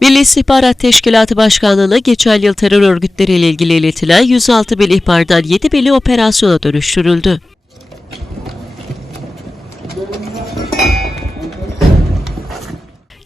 Milli İstihbarat Teşkilatı Başkanlığı'na geçen yıl terör örgütleriyle ilgili iletilen 106 bin ihbardan 7 bini operasyona dönüştürüldü.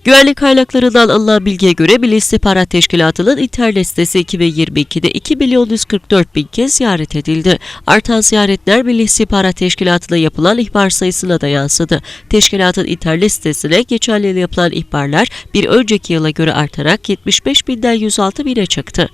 Güvenlik kaynaklarından alınan bilgiye göre Milli İstihbarat Teşkilatı'nın internet sitesi 2022'de 2 milyon 144 bin kez ziyaret edildi. Artan ziyaretler Milli İstihbarat Teşkilatı'na yapılan ihbar sayısına da yansıdı. Teşkilatın internet sitesine geçen yıl yapılan ihbarlar bir önceki yıla göre artarak 75 binden 106 bine çıktı.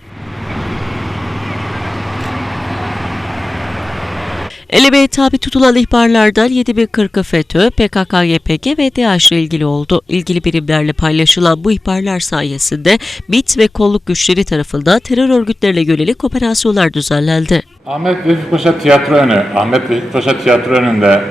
Elemeye tabi tutulan ihbarlardan 7040'ı FETÖ, PKK, YPG ve DAEŞ ile ilgili oldu. İlgili birimlerle paylaşılan bu ihbarlar sayesinde MİT ve kolluk güçleri tarafından terör örgütlerine yönelik operasyonlar düzenlendi. Ahmet Vefik Paşa tiyatro önü. Ahmet Vefik Paşa tiyatro önünde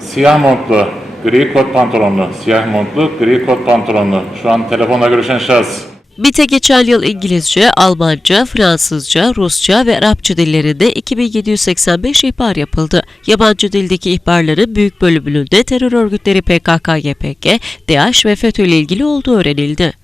siyah montlu, gri kot pantolonlu, siyah montlu, gri kot pantolonlu. Şu an telefonla görüşen şahıs. MİT'e geçen yıl İngilizce, Almanca, Fransızca, Rusça ve Arapça dillerinde 2785 ihbar yapıldı. Yabancı dildeki ihbarların büyük bölümünün de terör örgütleri PKK, YPG, DAEŞ ve FETÖ ile ilgili olduğu öğrenildi.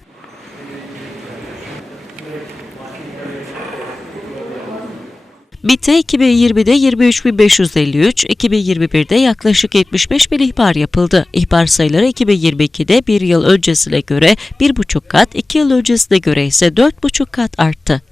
MİT'e 2020'de 23.553, 2021'de yaklaşık 75 bin ihbar yapıldı. İhbar sayıları 2022'de bir yıl öncesine göre 1,5 kat, 2 yıl öncesine göre ise 4,5 kat arttı.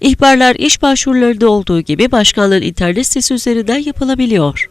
İhbarlar iş başvurularında olduğu gibi başkanlığın internet sitesi üzerinden yapılabiliyor.